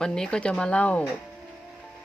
วันนี้ก็จะมาเล่า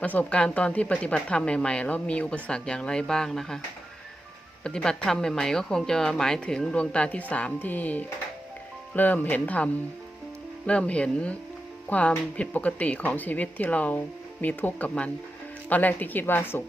ประสบการณ์ตอนที่ปฏิบัติธรรมใหม่ๆ แล้วมีอุปสรรคอย่างไรบ้างนะคะ ปฏิบัติธรรมใหม่ ๆ ก็คงจะหมายถึงดวงตาที่สามที่เริ่มเห็นธรรม เริ่มเห็นความผิดปกติของชีวิตที่เรามีทุกข์กับมัน ตอนแรกที่คิดว่าสุข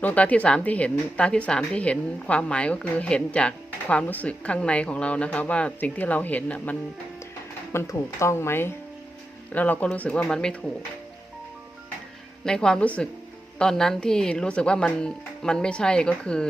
ดวงตาที่สามที่เห็น ตาที่สามที่เห็นความหมายก็คือเห็นจากความรู้สึกข้างในของเรานะคะ ว่าสิ่งที่เราเห็นน่ะมันมันถูกต้องไหม แล้วเราก็รู้สึกว่ามันไม่ถูก ในความรู้สึกตอนนั้นที่รู้สึกว่ามันมันไม่ใช่ก็คือ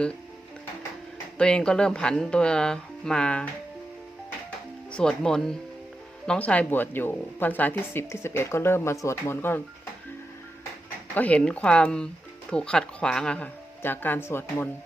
ตัวเองก็เริ่มผันตัวมาสวดมนต์น้องชายบวชอยู่พรรษาที่สิบที่สิบเอ็ดก็เริ่มมาสวดมนต์ก็ ก็เห็นความถูกขัดขวางอะค่ะ จากการสวดมนต์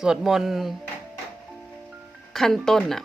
สวดมนต์ขั้นต้นอะ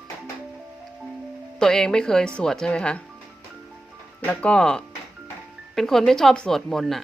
ตัวเองไม่เคยสวดใช่ไหมคะ แล้วก็เป็นคนไม่ชอบสวดมนต์อะ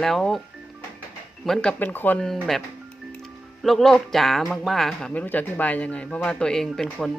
แล้วเหมือนกับเป็นคนแบบโลกโลกจ๋ามากๆค่ะ ไม่รู้จะอธิบายยังไง เพราะว่าตัวเองเป็นคน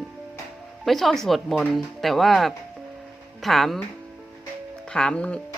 ไม่ชอบสวดมนต์แต่ว่าถามถาม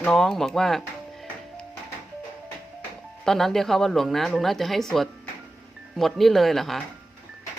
น้องบอกว่า ตอนนั้นเรียกเขาว่าหลวงนะหลวงนะจะให้สวดหมดนี่เลยเหรอคะ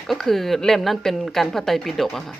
ก็คือเล่มนั้นเป็นการพระไตรปิฎกอะค่ะ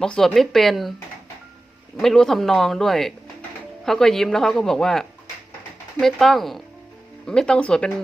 บอกสวดไม่เป็น ไม่รู้ทำนองด้วย เขาก็ยิ้มแล้วเขาก็บอกว่า ไม่ต้อง ไม่ต้องสวดเป็น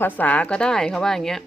ภาษาก็ได้เขาว่าอย่างเงี้ย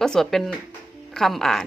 ก็สวดเป็นคำอ่าน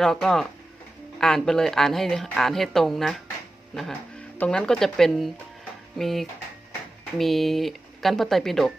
เราก็อ่านไปเลยอ่านให้อ่านให้ตรงนะนะคะ ตรงนั้นก็จะเป็นมีมีกันพระไตรปิฎก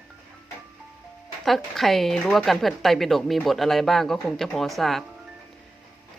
ถ้าใครรู้ว่ากันพระไตรปิฎกมีบทอะไรบ้างก็คงจะพอทราบ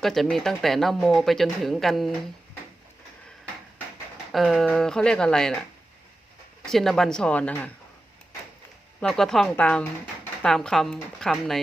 ก็จะมีตั้งแต่นโมไปจนถึงกัน เออเขาเรียกอะไรน่ะ ชินบัญชรนะคะเราก็ท่องตามตามคำคำใน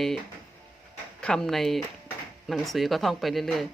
คำในหนังสือก็ท่องไปเรื่อย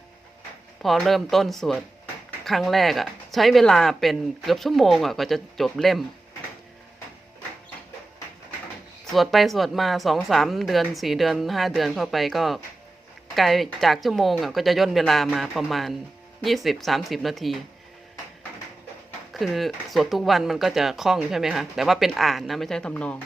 ๆ พอเริ่มต้นสวดครั้งแรกอะ่ะ ใช้เวลาเป็นเกือบชั่วโมงอะ่ะก็จะจบเล่ม สวดไปสวดมาสองสามเดือนสี่เดือนห้าเดือนเข้าไปก็ ไกลจากชั่วโมงอะก็จะย่นเวลามาประมาณยี่สิบสามสิบนาที คือสวดทุกวันมันก็จะคล่องใช่ไหมคะแต่ว่าเป็นอ่านนะไม่ใช่ทำนอง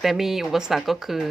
แต่มีอุปสรรคก็คือ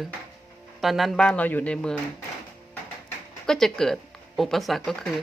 ตอนนั้นบ้านเราอยู่ในเมือง ก็จะเกิดอุปสรรคก็คือ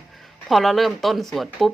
พอเราเริ่มต้นสวดปุ๊บ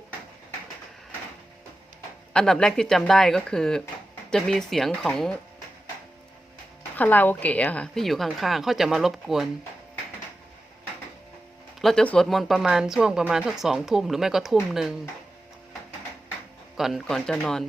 อันดับแรกที่จำได้ก็คือ จะมีเสียงของคาราโอเกะค่ะที่อยู่ข้างๆเขาจะมารบกวน เราจะสวดมนต์ประมาณช่วงประมาณสักสองทุ่มหรือไม่ก็ทุ่มหนึ่งก่อนก่อนจะนอน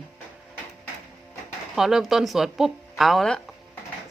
พอเริ่มต้นสวดปุ๊บเอาละ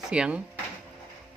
เสียง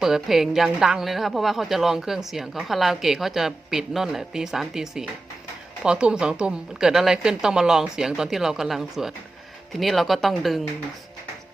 เปิดเพลงยังดังเลยนะคะเพราะว่าเขาจะลองเครื่องเสียงเขาคาราโอเกะเขาจะปิดน่นแหละตีสามตีสี่พอทุ่มสองทุ่มมันเกิดอะไรขึ้นต้องมาลองเสียงตอนที่เรากำลังสวด ทีนี้เราก็ต้องดึง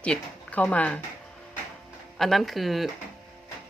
จิตเข้ามา อันนั้นคือ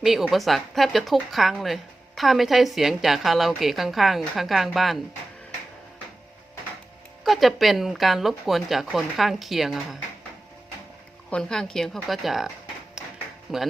มีอุปสรรคแทบจะทุกครั้งเลย ถ้าไม่ใช่เสียงจากคาราโอเกะข้างๆ ข้างๆ บ้าน ก็จะเป็นการรบกวนจากคนข้างเคียงอะค่ะ คนข้างเคียงเขาก็จะเหมือน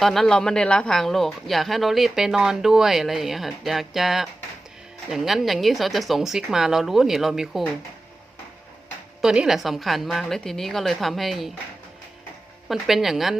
ตอนนั้นเราไม่ได้ละทางโลก อยากให้เรารีบไปนอนด้วยอะไรอย่างเงี้ยค่ะ อยากจะอย่างนั้นอย่างนี้เขาจะส่งซิกมาเรารู้นี่เรามีคู่ ตัวนี้แหละสำคัญมากและทีนี้ก็เลยทำให้ มันเป็นอย่างนั้น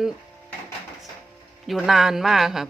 อยู่นานมากครับ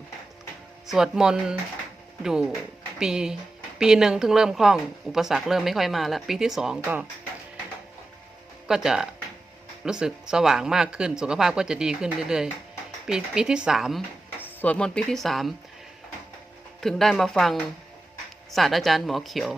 สวดมนต์อยู่ปีปีหนึ่งถึงเริ่มคล่อง อุปสรรคเริ่มไม่ค่อยมาแล้ว ปีที่สองก็ ก็จะรู้สึกสว่างมากขึ้น สุขภาพก็จะดีขึ้นเรื่อยๆ ปีปีที่สามสวดมนต์ปีที่สามถึงได้มาฟังศาสตราจารย์หมอเขียว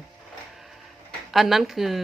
อันนั้นคือ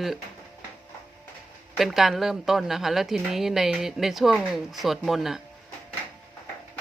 เป็นการเริ่มต้นนะคะ แล้วทีนี้ในในช่วงสวดมนต์อะ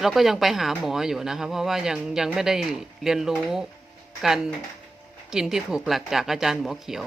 เราก็ยังไปหาหมออยู่นะคะ เพราะว่ายังยังไม่ได้เรียนรู้การกินที่ถูกหลักจากอาจารย์หมอเขียว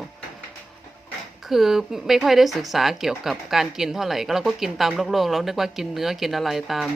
คือไม่ค่อยได้ศึกษาเกี่ยวกับการกินเท่าไหร่เราก็กินตามโลกโลกเรานึกว่ากินเนื้อกินอะไรตาม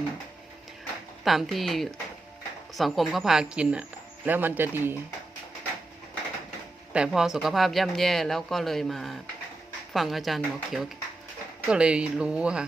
ตามที่สังคมเขาพากินอะแล้วมันจะดี แต่พอสุขภาพย่ำแย่แล้วก็เลยมาฟังอาจารย์หมอเขียว ก็เลยรู้ค่ะ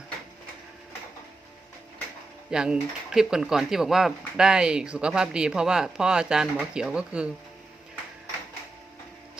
อย่างคลิปก่อนๆที่บอกว่าได้สุขภาพดี เพราะว่าพ่ออาจารย์หมอเขียวก็คือ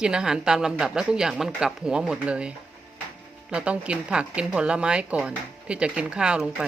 กินอาหารตามลำดับแล้วทุกอย่างมันกลับหัวหมดเลย เราต้องกินผักกินผลไม้ก่อน ที่จะกินข้าวลงไป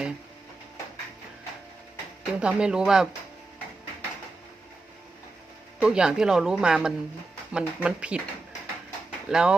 จึงทำให้รู้ว่า ทุกอย่างที่เรารู้มามันมันมันผิด แล้ว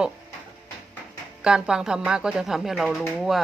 การฟังธรรมะก็จะทำให้เรารู้ว่า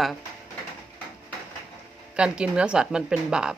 การกินเนื้อสัตว์มันเป็นบาป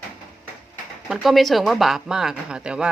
มันก็ไม่เชิงว่าบาปมากอะคะแต่ว่า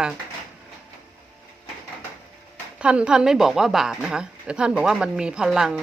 ท่านท่านไม่บอกว่าบาปนะคะ แต่ท่านบอกว่ามันมีพลัง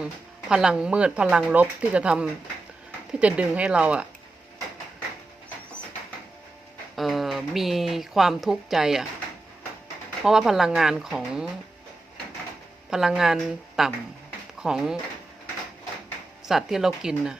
พลังมืดพลังลบที่จะทำที่จะดึงให้เราอะเอ่อมีความทุกข์ใจอะเพราะว่าพลังงานของพลังงานต่ำของสัตว์ที่เรากินน่ะ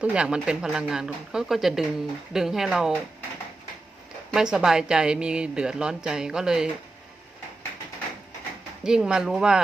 ทุกอย่างมันเป็นพลังงานเขาก็จะดึงดึงให้เราไม่สบายใจมีเดือดร้อนใจก็เลย ยิ่งมารู้ว่า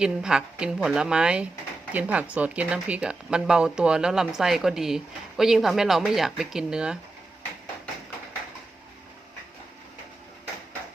กินผักกินผลไม้ กินผักสดกินน้ำพริกอะ่ะมันเบาตัวแล้วลำไส้ก็ดี ก็ยิ่งทำให้เราไม่อยากไปกินเนื้อ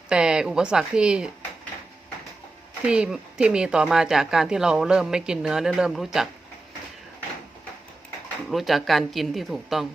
แต่อุปสรรคที่ที่ที่มีต่อมาจากการที่เราเริ่มไม่กินเนื้อและเริ่มรู้จัก รู้จักการกินที่ถูกต้อง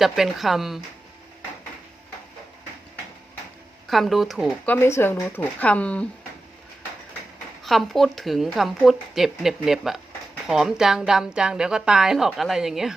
จะเป็นคำคำดูถูกก็ไม่เชิงดูถูกคำคำพูดถึงคำพูดเจ็บเน็บเน็บอะผอมจางดำจางเดี๋ยวก็ตายหรอกอะไรอย่างเงี้ย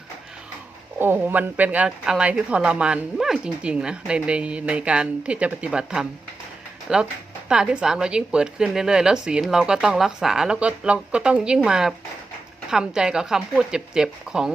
โอ้โหมันเป็นอะไรที่ทรมานมากจริง ๆ นะในในในการที่จะปฏิบัติธรรมแล้วตาที่สามเรายิ่งเปิดขึ้นเรื่อยๆ แล้วศีลเราก็ต้องรักษาแล้วก็เราก็ต้องยิ่งมา ทำใจกับคำพูดเจ็บๆของ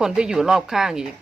คนที่อยู่รอบข้างอีก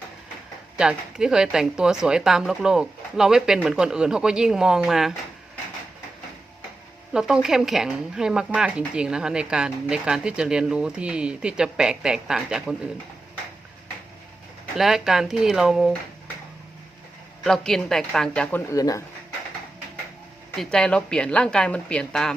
จากที่เคยแต่งตัวสวยตามโลกโลก เราไม่เป็นเหมือนคนอื่นเขาก็ยิ่งมองมา เราต้องเข้มแข็งให้มากๆจริง ๆนะคะ ในการในการที่จะเรียนรู้ที่ที่จะแปลกแตกต่างจากคนอื่น และการที่เราเรากินแตกต่างจากคนอื่นอะ จิตใจเราเปลี่ยนร่างกายมันเปลี่ยนตาม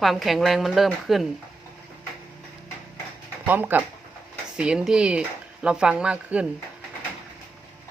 ความแข็งแรงมันเริ่มขึ้น ร้อมกับศีลที่เราฟังมากขึ้น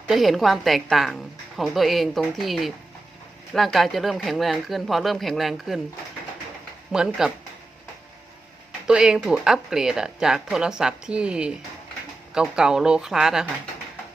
จะเห็นความแตกต่างของตัวเองตรงที่ร่างกายจะเริ่มแข็งแรงขึ้น พอเริ่มแข็งแรงขึ้น เหมือนกับ ตัวเองถูกอัปเกรดอะจากโทรศัพท์ที่เก่าๆโลคลาสอะค่ะ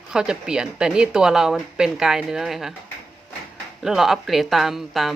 เขาจะเปลี่ยน แต่นี่ตัวเรามันเป็นกายเนื้อไงคะแล้วเราอัปเกรดตามตาม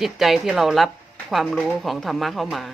จิตใจที่เรารับความรู้ของธรรมะเข้ามา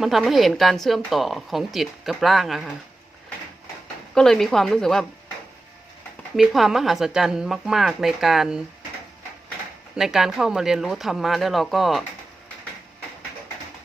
มันทำให้เห็นการเชื่อมต่อของจิตกับร่างอะค่ะ ก็เลยมีความรู้สึกว่า มีความมหัศจรรย์มาก ๆในการ ในการเข้ามาเรียนรู้ธรรมะแล้วเราก็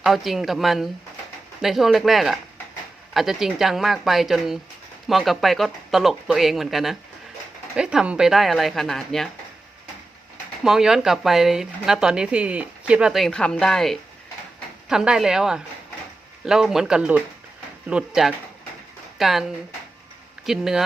เอาจริงกับมันในช่วงแรกๆอะ่ะ อาจจะจริงจังมากไปจนมองกลับไปก็ตลกตัวเองเหมือนกันนะเฮ้ยทำไปได้อะไรขนาดเนี้ยมองย้อนกลับไปณตอนนี้ที่คิดว่าตัวเองทำได้ทำได้แล้วอะ แล้วเหมือนกับหลุดหลุดจากการกินเนื้อ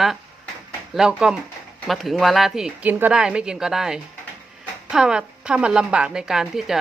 แล้วก็มาถึงวาระที่กินก็ได้ไม่กินก็ได้ ถ้าถ้ามันลำบากในการที่จะ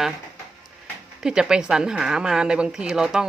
ที่จะไปสรรหามาในบางทีเราต้อง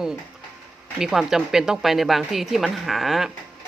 มีความจำเป็นต้องไปในบางที่ที่มันหา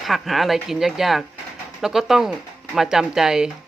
ผักหาอะไรกินยากๆ แล้วก็ต้องมาจำใจ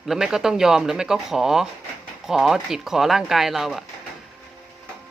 หรือไม่ก็ต้องยอมหรือไม่ก็ขอขอจิตขอร่างกายเราอะ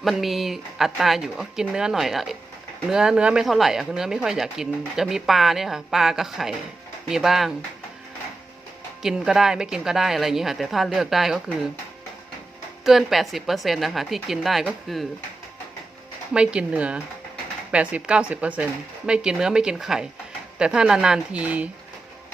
มันมีอัตราอยู่กินเนื้อหน่อยอะ เนื้อเนื้อไม่เท่าไหร่อะคือเนื้อไม่ค่อยอยากกิน จะมีปลาเนี่ยค่ะปลากับไข่มีบ้าง กินก็ได้ไม่กินก็ได้อะไรอย่างนี้ค่ะ แต่ถ้าเลือกได้ก็คือ เกินแปดสิบเปอร์เซ็นต์นะคะ ที่กินได้ก็คือ ไม่กินเนื้อแปดสิบเก้าสิบเปอร์เซ็นไม่กินเนื้อไม่กินไข่ แต่ถ้านานๆที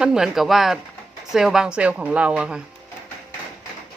มันเหมือนกับว่าเซลล์บางเซลล์ของเราอะค่ะ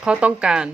เขาต้องการ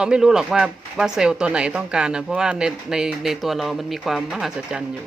เราไม่รู้หรอกว่าว่าเซลล์ตัวไหนต้องการนะเพราะว่าในในในตัวเรามันมีความมหัศจรรย์อยู่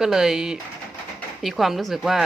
ก็เลยมีความรู้สึกว่า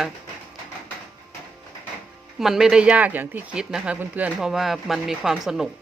มันไม่ได้ยากอย่างที่คิดนะคะ เพื่อนๆ เพราะว่ามันมีความสนุก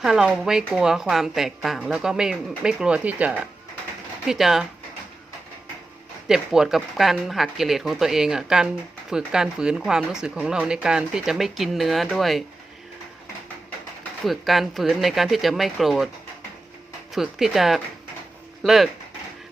ถ้าเราไม่กลัวความแตกต่าง แล้วก็ไม่ไม่กลัวที่จะที่จะเจ็บปวดกับการหักกิเลสของตัวเองอะ่ะการฝึกการฝืนความรู้สึกของเราในการที่จะไม่กินเนื้อด้วย ฝึกการฝืนในการที่จะไม่โกรธ ฝึกที่จะเลิก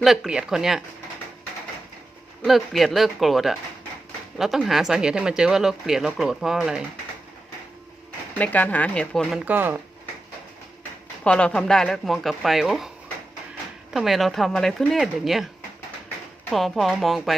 เลิกเกลียดคนเนี้ย เลิกเกลียดเลิกโกรธอะเราต้องหาสาเหตุให้มันเจอว่าเราเกลียดเราโกรธเพราะอะไร ในการหาเหตุผลมันก็ พอเราทำได้แล้วมองกลับไป โอ้ทำไมเราทำอะไรทุเรศอย่างเงี้ย พอพอมองไป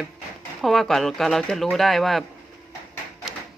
เพราะว่ากว่ากว่าเราจะรู้ได้ว่า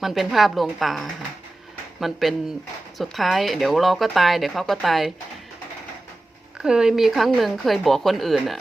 มันเป็นภาพลวงตาค่ะ มันเป็น สุดท้าย เดี๋ยวเราก็ตาย เดี๋ยวเขาก็ตาย เคยมีครั้งหนึ่งเคยบอกคนอื่นอะ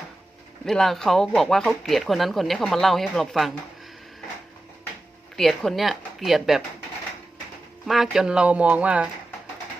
เวลาเขาบอกว่าเขาเกลียดคนนั้นคนนี้เขามาเล่าให้เราฟัง เกลียดคนเนี้ยเกลียดแบบมากจนเรามองว่า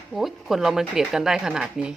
โอ้ยคนเรามันเกลียดกันได้ขนาดนี้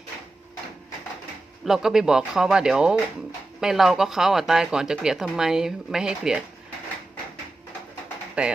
เราก็ไปบอกเขาว่า เดี๋ยว ไม่เราก็เขาอะตายก่อนจะเกลียดทำไมไม่ให้เกลียด แต่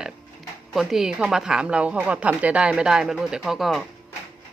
คนที่เข้ามาถามเราเขาก็ทำใจได้ไม่ได้ไม่รู้แต่เขาก็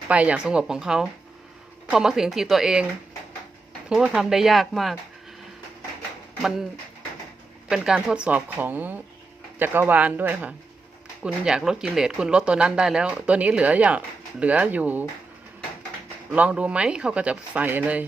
ไปอย่างสงบของเขาพอมาถึงทีตัวเองโหทำได้ยากมาก มันเป็นการทดสอบของจักรวาลด้วยค่ะ คุณอยากลดกิเลสคุณลดตัวนั้นได้แล้ว ตัวนี้เหลืออย่างเหลืออยู่ ลองดูไหมเขาก็จะใส่เลย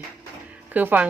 คือฟัง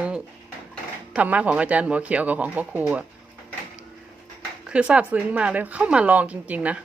ธรรมะของอาจารย์หมอเขียวกับของพ่อครูอะคือซาบซึ้งมากเลยเข้ามาลองจริง ๆ นะ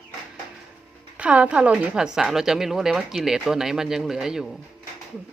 ถ้าถ้าเราหนีผัสสะเราจะไม่รู้เลยว่ากิเลสตัวไหนมันยังเหลืออยู่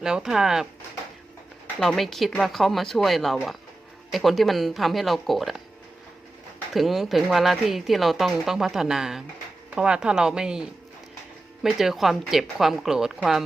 แล้วถ้าเราไม่คิดว่าเขามาช่วยเราอะไอคนที่มันทำให้เราโกรธอะถึงถึงเวลาที่ที่เราต้องต้องพัฒนา เพราะว่าถ้าเราไม่ไม่เจอความเจ็บความโกรธความ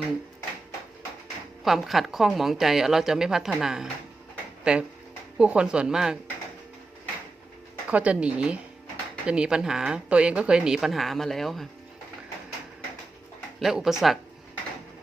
ความขัดข้องหมองใจเราจะไม่พัฒนา แต่ผู้คนส่วนมากเขาจะหนีจะหนีปัญหา ตัวเองก็เคยหนีปัญหามาแล้วค่ะ และอุปสรรค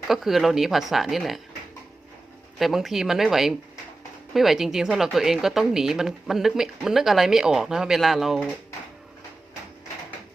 ก็คือเราหนีผัสสะนี่แหละ แต่บางทีมันไม่ไหวไม่ไหวจริง ๆสำหรับตัวเองก็ต้องหนีมันมันนึกไม่มันนึกอะไรไม่ออกนะเวลาเรา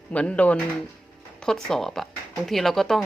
เหมือนโดนทดสอบอะบางทีเราก็ต้อง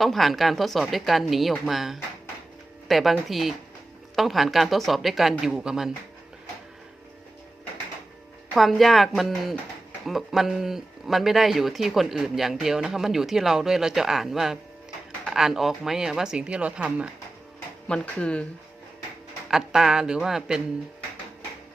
ต้องผ่านการทดสอบด้วยการหนีออกมา แต่บางทีต้องผ่านการทดสอบด้วยการอยู่กับมัน ความยากมันมัน มันไม่ได้อยู่ที่คนอื่นอย่างเดียวนะคะ มันอยู่ที่เราด้วยเราจะอ่านว่าอ่านออกไหมว่าสิ่งที่เราทำอะมันคืออัตตาหรือว่าเป็น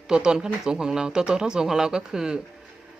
ตัวตนขั้นสูงของเรา ตัวตนขั้นสูงของเราก็คือ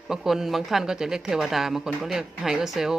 บางคนบางท่านก็จะเรียกเทวดาบางคนก็เรียกไฮเออร์เซล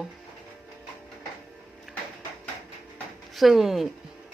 ซึ่ง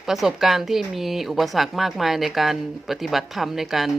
ประสบการณ์ที่มีอุปสรรคมากมายในการปฏิบัติธรรมในการ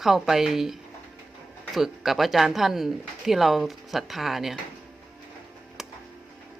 เข้าไป ฝึกกับอาจารย์ท่านที่เราศรัทธาเนี่ย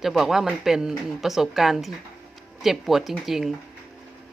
จะบอกว่ามันเป็นประสบการณ์ที่เจ็บปวดจริง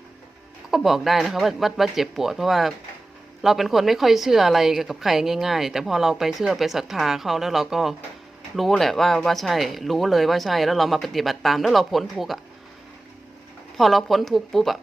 ๆ ก็บอกได้นะคะว่าว่าเจ็บปวดเพราะว่าเราเป็นคนไม่ค่อยเชื่ออะไรกับใครง่าย ๆ แต่พอเราไปเชื่อไปศรัทธาเขาแล้วเราก็รู้แหละว่าว่าใช่ รู้เลยว่าใช่แล้วเรามาปฏิบัติตาม แล้วเราพ้นทุกข์อะ พอเราพ้นทุกข์ปุ๊บอะ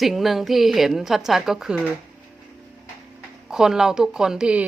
สิ่งหนึ่งที่เห็นชัดๆก็คือ คนเราทุกคนที่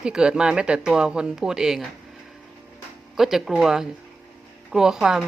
ที่เกิดมาแม้แต่ตัวคนพูดเองอะก็จะกลัวกลัวความ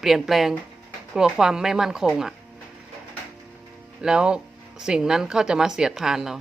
เปลี่ยนแปลง กลัวความไม่มั่นคงอะแล้วสิ่งนั้นเขาจะมาเสียดทานเรา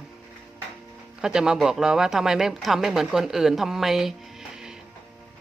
เขาจะมาบอกเราว่าทำไมไม่ทำไม่เหมือนคนอื่นทำไม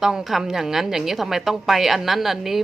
ต้องทำอย่างนั้น อย่างนี้ทำไมต้องไปอันนั้น อันนี้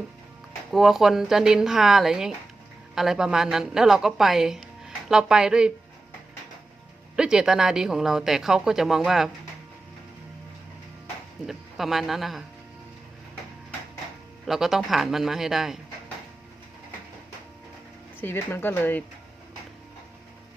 กลัวคนจะนินทาอะไรอย่างนี้อะไรประมาณนั้น แล้วเราก็ไป เราไปด้วย ด้วยเจตนาดีของเรา แต่เขาก็จะมองว่า ประมาณนั้นนะคะเราก็ต้องผ่านมันมาให้ได้ ชีวิตมันก็เลย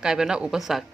กลายเป็นว่าอุปสรรค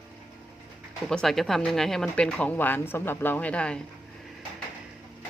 อุปสรรคจะทำยังไงให้มันเป็นของหวานสำหรับเราให้ได้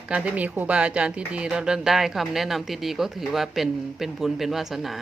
การที่มีครูบาอาจารย์ที่ดีแล้วได้คำแนะนำที่ดีก็ถือว่าเป็นเป็นบุญเป็นวาสนา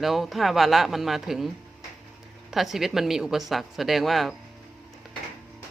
แล้วถ้าวาระมันมาถึง ถ้าชีวิตมันมีอุปสรรค แสดงว่า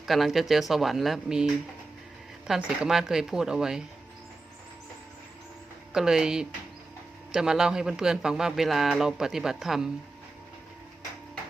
กำลังจะเจอสวรรค์แล้วมีท่านศิกมาศเคยพูดเอาไว้ ก็เลยจะมาเล่าให้เพื่อนๆฟังว่าเวลาเราปฏิบัติธรรม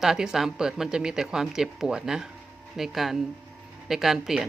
ตาที่สามเปิดมันจะมีแต่ความเจ็บปวดนะ ในการในการเปลี่ยน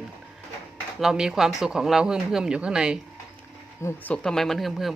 เรามีความสุขของเราหึ่มหึมๆอยู่ข้างใน สุขทำไมมันหึ่มหึม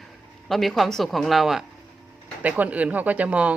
ๆเรามีความสุขของเราอะแต่คนอื่นเขาก็จะมอง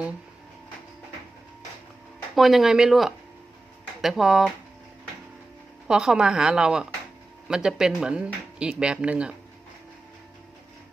มองยังไงไม่รู้แต่พอ พอเข้ามาหาเราอะ มันจะเป็นเหมือนอีกแบบหนึ่งอะ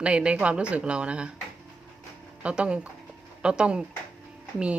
ในในความรู้สึกเรานะคะ เราต้องเราต้องมี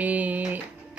มี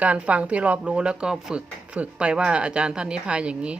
การฟังที่รอบรู้แล้วก็ฝึกฝึกไปว่าอาจารย์ท่านนี้พายอย่างนี้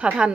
ถ้าท่าน